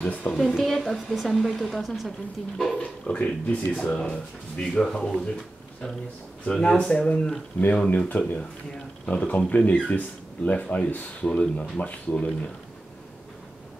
Just stop the thing. 28th of December 2017. Okay, this is uh, beagle. How old is it? Seven years. Seven Now years. seven. Male neutered, yeah. Yeah. Now the complaint is this left eye is swollen, uh, much swollen, yeah.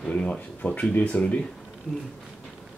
Very much. For three days already? Mm.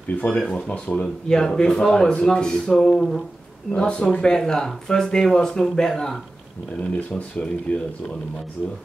Before that was not swollen. Yeah, The- the before right was is not okay. so not That's so okay. bad lah. First day was no bad lah. And then this one swelling here, also on the muzzle.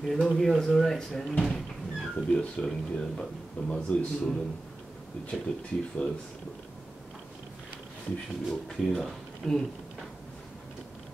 Below here also right, swelling. right. Mm, A bit of swelling here, but the muzzle is Mhm. swollen. We check the teeth first. Teeth should be okay lah. Mm.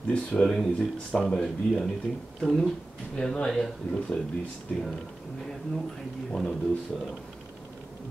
This swelling, is it stung by a bee or anything? Don't know. We have no idea. It looks like a bee sting. ah. We have no idea. One of those uh,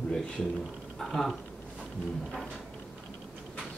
reaction. ah. Ah, Mm.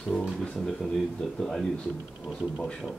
So this one definitely the third eyelid also also bulge out.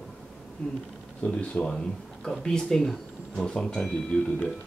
mm. So this one, Got bee sting ah. no, sometimes it's due to that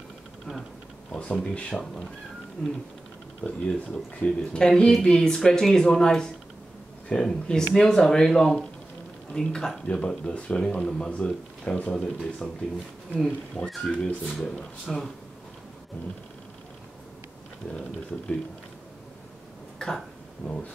ah. or something sharp. Mm. But it's okay. There's no Can he pain. be scratching his own eyes? Can. His nails are very long. Didn't cut. Yeah, but the swelling on the muzzle tells us that there's something Mm. more serious than that. Ah, Mm. Yeah, there's a big cut. nose.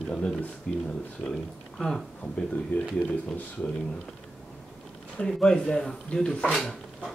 It's under the skin of the swelling. Ah. Compared to here, here there's no swelling. What is- Why is that? ah? Due to food. ah?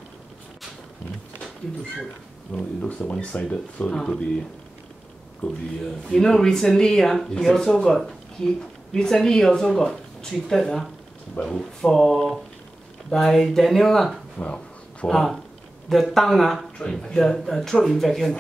Hmm? Due to food. ah. No, it looks one-sided, so it Ah. could be, could be. Uh, You know, recently ah, he it- also got he recently he also got treated ah by who? for by Daniel lah. Well, for Ah, the tongue ah, Throat the, infection. the throat infection.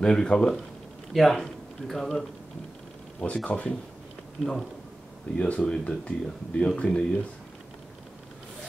then recovered. Yeah, recover. Was he coughing? No, The ears were very dirty. Uh. Do you all clean the ears?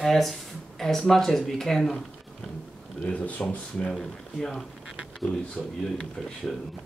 As as much as we can. ah. There's a strong smell, Yeah, so it's got ear infection.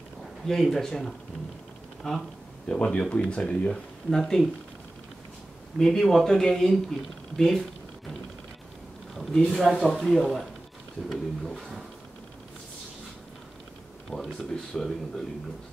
ear infection. Mm. Huh? Yeah, what do you put inside the ear? Nothing. Maybe water get in, he bathe, didn't dry properly or what? Check the lymph nodes. huh? Wow, there's a bit swelling on the lymph nodes.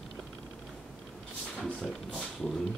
This side not swollen.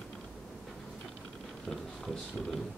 That is quite swollen.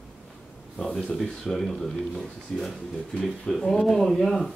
Now there's a big swelling of the lymph nodes. You see, uh, you can feel it. Oh yeah.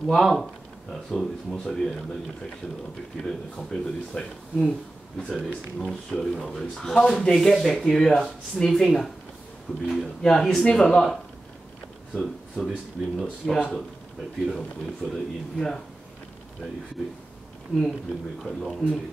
Wow. Uh, so it's most likely another infection or bacteria compared to this side. Mm. This side is no swelling or very small. How did they get bacteria? Sniffing ah. Could be. Uh, Yeah, he sniffed a lot. So so this lymph node stops Yeah. the bacteria from going further in. Yeah. Then you feel it Mm. been quite long Mm. already.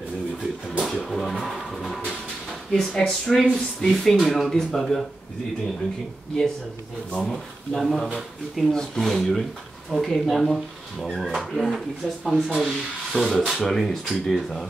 And then we take temperature. Hold on. Hold on first. It's extreme sniffing, you know, this beagle. Is it eating and drinking? Yes, Yes, it is. Normal? normal. Normal. Eating well. Stool and urine? Okay, normal. Normal. ah. Yeah, it just pumps out. only. So the swelling is three days, huh?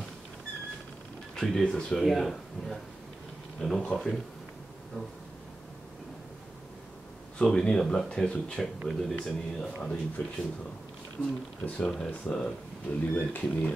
Three days of swelling Yeah. there. Yeah. And no coughing? No. So we need a blood test to check whether there's any uh, other infections or Mm. as well as uh, the liver and kidney. Uh.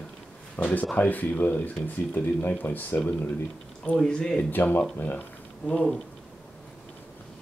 Now there's a high fever, you can see 39.7 already. Oh, is it? It jump up, yeah. Oh,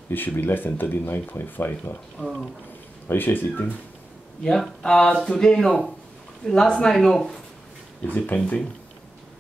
It should be less than 39.5 now. oh. Are you sure it's eating? Yeah. Uh, today no. Last night no. Is it panting?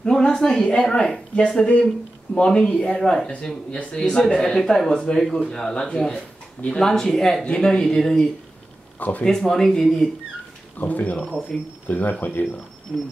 No, last night he ate right. Yesterday morning he ate right. Yesterday, yesterday He said the he appetite was very good. Yeah, lunch Yeah. he ate. Dinner Lunch he ate, dinner he didn't eat. Coughing? This morning didn't eat. Coughing No or not? Coughing. 39.8 now. Mm.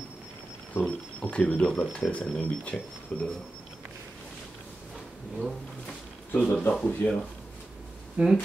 So, okay, we do a blood test and then we check for the. No. So the dog food here. lah. Hmm?